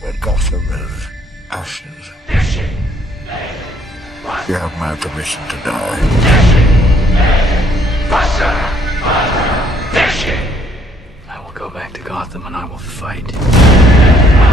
Where Gotham is ashes. You have my permission to die. I will go back to Gotham and I will fight.